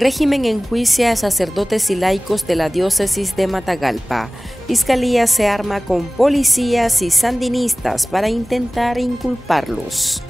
Régimen enjuicia a sacerdotes y laicos de la diócesis de Matagalpa. Fiscalía se arma con policías y sandinistas para intentar inculparlos.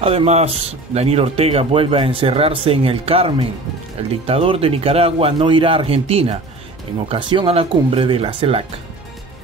Además, Daniel Ortega vuelve a encerrarse en el Carmen. El dictador de Nicaragua no irá a Argentina en ocasión a la cumbre de la CELAC.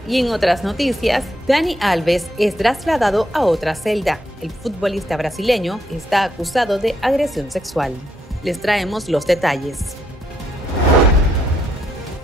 Y en otras noticias, Dani Alves es trasladado a otra celda. El futbolista brasileño está acusado de agresión sexual. Les traemos los detalles.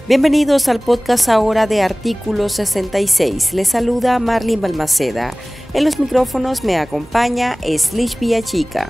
Bienvenidos al podcast ahora de Artículo 66. Les saluda Marlene Balmaceda. En los micrófonos me acompaña Slish Chica.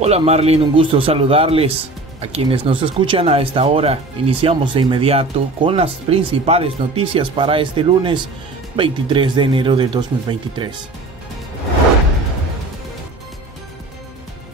Hola Marlene, un gusto saludarles. A quienes nos escuchan a esta hora, iniciamos de inmediato con las principales noticias para este lunes 23 de enero de 2023.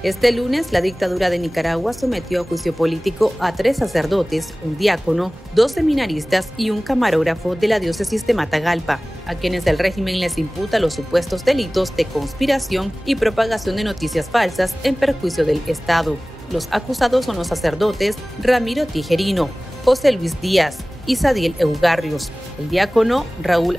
Este lunes, la dictadura de Nicaragua sometió a juicio político a tres sacerdotes, un diácono, dos seminaristas y un camarógrafo de la diócesis de Matagalpa, a quienes el régimen les imputa los supuestos delitos de conspiración y propagación de noticias falsas en perjuicio del Estado. Los acusados son los sacerdotes Ramiro Tijerino, José Luis Díaz, y Sadiel Eugarrios, el diácono Raúl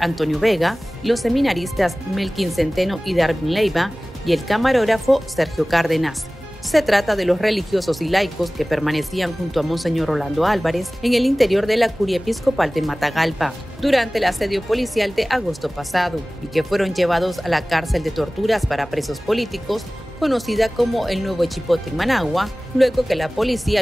Antonio Vega, los seminaristas Melkin Centeno y Darwin Leiva y el camarógrafo Sergio Cárdenas. Se trata de los religiosos y laicos que permanecían junto a Monseñor Rolando Álvarez en el interior de la curia episcopal de Matagalpa durante el asedio policial de agosto pasado y que fueron llevados a la cárcel de torturas para presos políticos conocida como el Nuevo Chipote en Managua, luego que la policía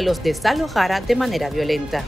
los desalojara de manera violenta.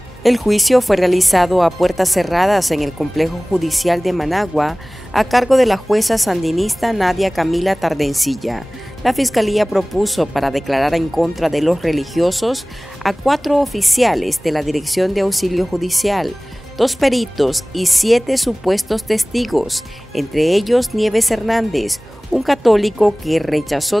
El juicio fue realizado a puertas cerradas en el complejo judicial de Managua a cargo de la jueza sandinista Nadia Camila Tardencilla. La fiscalía propuso para declarar en contra de los religiosos a cuatro oficiales de la Dirección de Auxilio Judicial, dos peritos y siete supuestos testigos, entre ellos Nieves Hernández, un católico que rechazó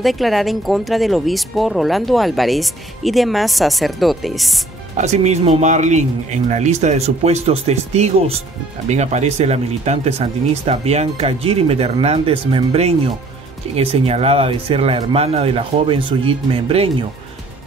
declarar en contra del obispo Rolando Álvarez y demás sacerdotes. Asimismo, Marlin, en la lista de supuestos testigos, también aparece la militante sandinista Bianca Girime Hernández Membreño, quien es señalada de ser la hermana de la joven Suyit Membreño,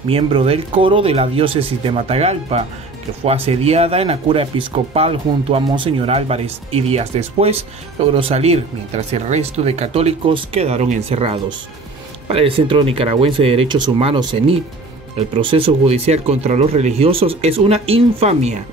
miembro del coro de la diócesis de Matagalpa, que fue asediada en la cura episcopal junto a Monseñor Álvarez y días después logró salir, mientras el resto de católicos quedaron encerrados. Para el Centro Nicaragüense de Derechos Humanos, CENIT, el proceso judicial contra los religiosos es una infamia.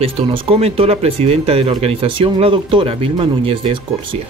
Esto nos comentó la presidenta de la organización, la doctora Vilma Núñez de Escorcia.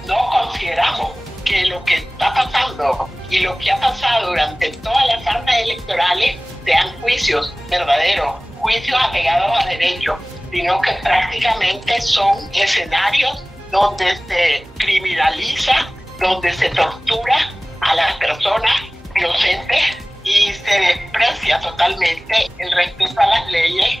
No consideramos que lo que está pasando y lo que ha pasado durante todas las armas electorales sean juicios verdaderos, juicios apegados a derecho, sino que prácticamente son escenarios donde se criminaliza, donde se tortura a las personas inocentes y se desprecia totalmente el respeto a las leyes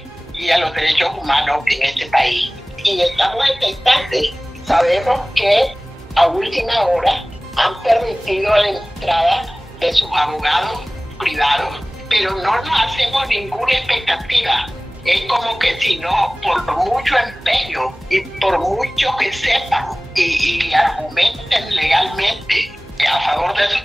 y a los derechos humanos en este país. Y estamos expectantes. Sabemos que a última hora han permitido la entrada de sus abogados privados, pero no nos hacemos ninguna expectativa. Es como que si no, por mucho empeño y por mucho que sepan y, y argumenten legalmente a favor de sus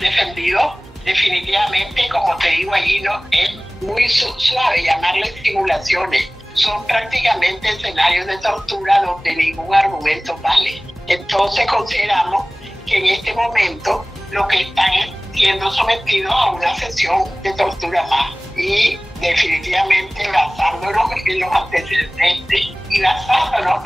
defendidos, definitivamente, como te digo allí, no es muy suave llamarles simulaciones. Son prácticamente escenarios de tortura donde ningún argumento vale. Entonces consideramos que en este momento lo que están siendo sometidos a una sesión de tortura más y definitivamente basándonos en los antecedentes y basándonos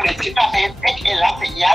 precisamente en señales macabras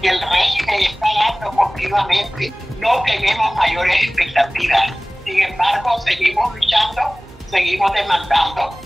que el régimen está dando continuamente. No tenemos mayores expectativas. Sin embargo, seguimos luchando, seguimos demandando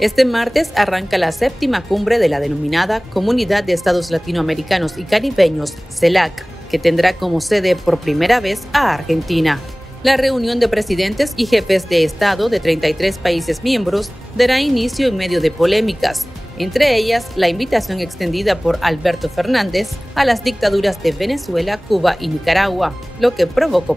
Este martes arranca la séptima cumbre de la denominada Comunidad de Estados Latinoamericanos y Caribeños, CELAC, que tendrá como sede por primera vez a Argentina. La reunión de presidentes y jefes de Estado de 33 países miembros dará inicio en medio de polémicas, entre ellas la invitación extendida por Alberto Fernández a las dictaduras de Venezuela, Cuba y Nicaragua, lo que provocó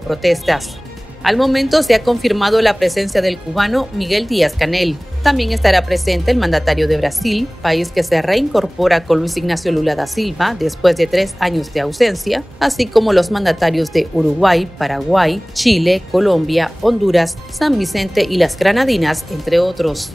protestas. Al momento se ha confirmado la presencia del cubano Miguel Díaz Canel, También estará presente el mandatario de Brasil, país que se reincorpora con Luis Ignacio Lula da Silva después de tres años de ausencia, así como los mandatarios de Uruguay, Paraguay, Chile, Colombia, Honduras, San Vicente y las Granadinas, entre otros.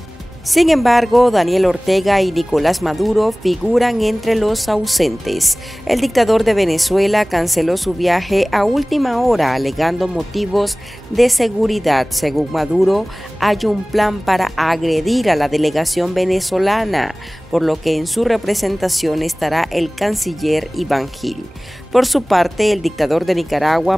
Sin embargo, Daniel Ortega y Nicolás Maduro figuran entre los ausentes. El dictador de Venezuela canceló su viaje a última hora alegando motivos de seguridad. Según Maduro, hay un plan para agredir a la delegación venezolana, por lo que en su representación estará el canciller Iván Gil. Por su parte, el dictador de Nicaragua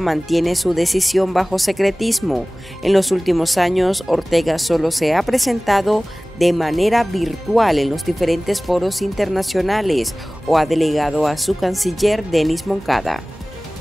mantiene su decisión bajo secretismo. En los últimos años, Ortega solo se ha presentado de manera virtual en los diferentes foros internacionales o ha delegado a su canciller Denis Moncada.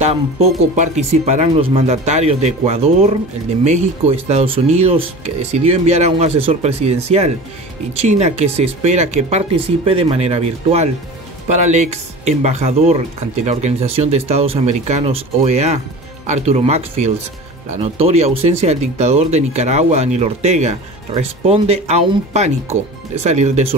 Tampoco participarán los mandatarios de Ecuador, el de México, Estados Unidos, que decidió enviar a un asesor presidencial, y China, que se espera que participe de manera virtual. Para el ex embajador ante la Organización de Estados Americanos OEA, Arturo Maxfields, la notoria ausencia del dictador de Nicaragua, Daniel Ortega, responde a un pánico de salir de su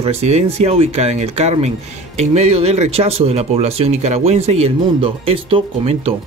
residencia ubicada en el Carmen, en medio del rechazo de la población nicaragüense y el mundo. Esto comentó.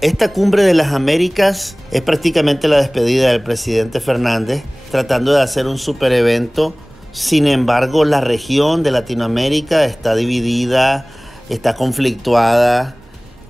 Esta cumbre de las Américas es prácticamente la despedida del presidente Fernández, tratando de hacer un super evento. Sin embargo, la región de Latinoamérica está dividida, está conflictuada,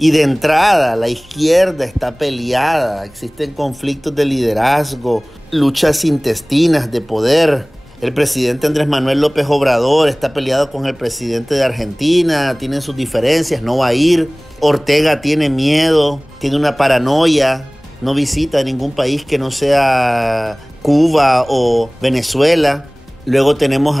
y de entrada, la izquierda está peleada, existen conflictos de liderazgo, luchas intestinas de poder. El presidente Andrés Manuel López Obrador está peleado con el presidente de Argentina, tienen sus diferencias, no va a ir. Ortega tiene miedo, tiene una paranoia, no visita ningún país que no sea Cuba o Venezuela. Luego tenemos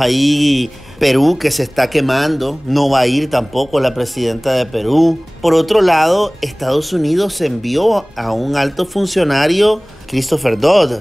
ahí Perú que se está quemando, no va a ir tampoco la presidenta de Perú. Por otro lado, Estados Unidos envió a un alto funcionario, Christopher Dodd.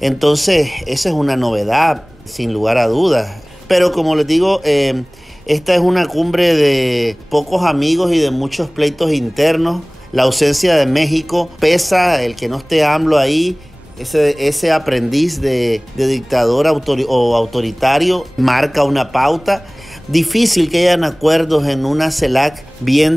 Entonces, esa es una novedad, sin lugar a dudas. Pero como les digo, eh, esta es una cumbre de pocos amigos y de muchos pleitos internos. La ausencia de México pesa, el que no esté AMLO ahí ese, aprendiz de, dictador o autoritario marca una pauta. Difícil que hayan acuerdos en una CELAC bien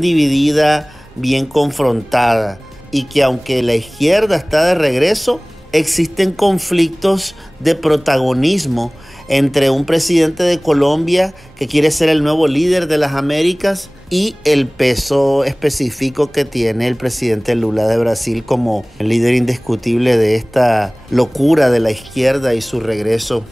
dividida, bien confrontada. Y que aunque la izquierda está de regreso, existen conflictos de protagonismo entre un presidente de Colombia que quiere ser el nuevo líder de las Américas y el peso específico que tiene el presidente Lula de Brasil como líder indiscutible de esta locura de la izquierda y su regreso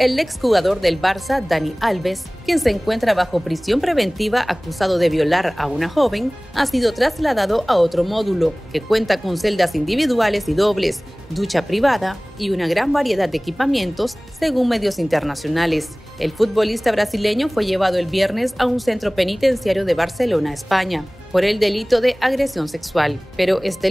el exjugador del Barça, Dani Alves, quien se encuentra bajo prisión preventiva acusado de violar a una joven, ha sido trasladado a otro módulo que cuenta con celdas individuales y dobles, ducha privada y una gran variedad de equipamientos, según medios internacionales. El futbolista brasileño fue llevado el viernes a un centro penitenciario de Barcelona, España por el delito de agresión sexual, pero este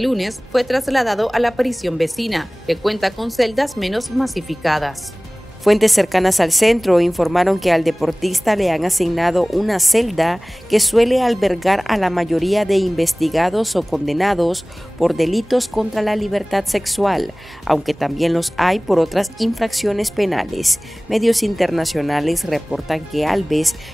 lunes fue trasladado a la prisión vecina, que cuenta con celdas menos masificadas. Fuentes cercanas al centro informaron que al deportista le han asignado una celda que suele albergar a la mayoría de investigados o condenados por delitos contra la libertad sexual, aunque también los hay por otras infracciones penales. Medios internacionales reportan que Alves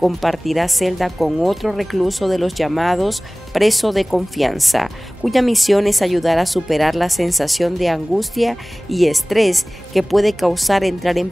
compartirá celda con otro recluso de los llamados preso de confianza, cuya misión es ayudar a superar la sensación de angustia y estrés que puede causar entrar en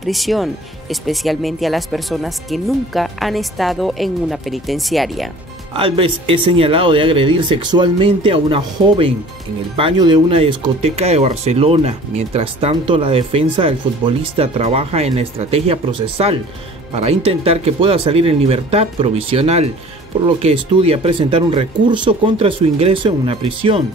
especialmente a las personas que nunca han estado en una penitenciaria. Alves es señalado de agredir sexualmente a una joven en el baño de una discoteca de Barcelona. Mientras tanto, la defensa del futbolista trabaja en la estrategia procesal para intentar que pueda salir en libertad provisional por lo que estudia presentar un recurso contra su ingreso en una prisión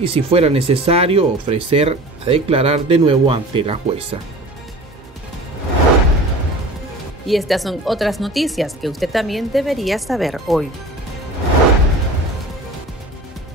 y si fuera necesario ofrecer a declarar de nuevo ante la jueza. Y estas son otras noticias que usted también debería saber hoy.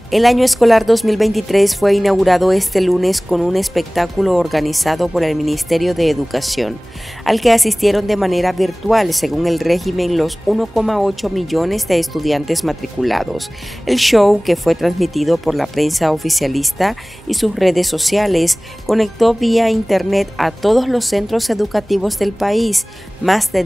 El año escolar 2023 fue inaugurado este lunes con un espectáculo organizado por el Ministerio de Educación, al que asistieron de manera virtual, según el régimen, los 1,8 millones de estudiantes matriculados. El show, que fue transmitido por la prensa oficialista y sus redes sociales, conectó vía Internet a todos los centros educativos del país, más de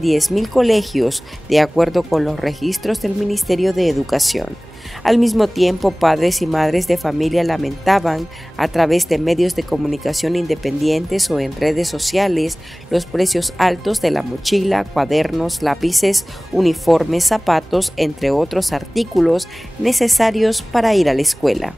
10.000 colegios, de acuerdo con los registros del Ministerio de Educación. Al mismo tiempo, padres y madres de familia lamentaban, a través de medios de comunicación independientes o en redes sociales, los precios altos de la mochila, cuadernos, lápices, uniformes, zapatos, entre otros artículos necesarios para ir a la escuela.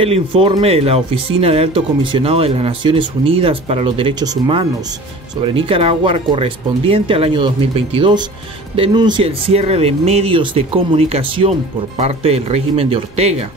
El informe de la Oficina de Alto Comisionado de las Naciones Unidas para los Derechos Humanos sobre Nicaragua correspondiente al año 2022 denuncia el cierre de medios de comunicación por parte del régimen de Ortega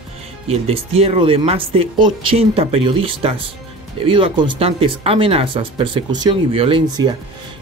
y el destierro de más de 80 periodistas debido a constantes amenazas, persecución y violencia.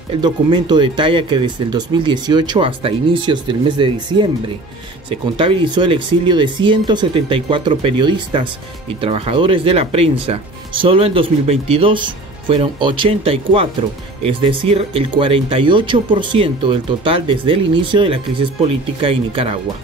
El documento detalla que desde el 2018 hasta inicios del mes de diciembre se contabilizó el exilio de 174 periodistas y trabajadores de la prensa. Solo en 2022 fueron 84, es decir, el 48% del total desde el inicio de la crisis política en Nicaragua.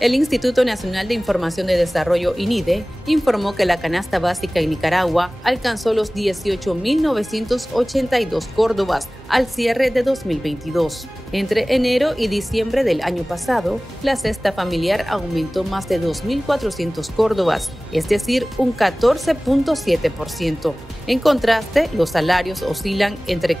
El Instituto Nacional de Información de Desarrollo, INIDE, informó que la canasta básica en Nicaragua alcanzó los 18.982 córdobas al cierre de 2022. Entre enero y diciembre del año pasado, la cesta familiar aumentó más de 2.400 córdobas, es decir, un 14.7%. En contraste, los salarios oscilan entre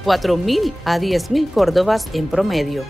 4.000 a 10.000 córdobas en promedio.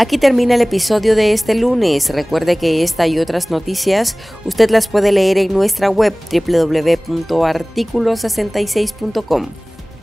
Aquí termina el episodio de este lunes. Recuerde que esta y otras noticias usted las puede leer en nuestra web www.articulo66.com.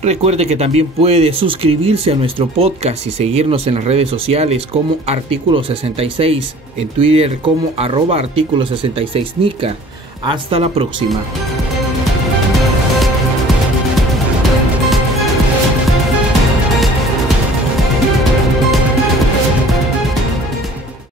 Recuerde que también puede suscribirse a nuestro podcast y seguirnos en las redes sociales como Artículo 66, en Twitter como arroba Artículo 66 Nica. Hasta la próxima.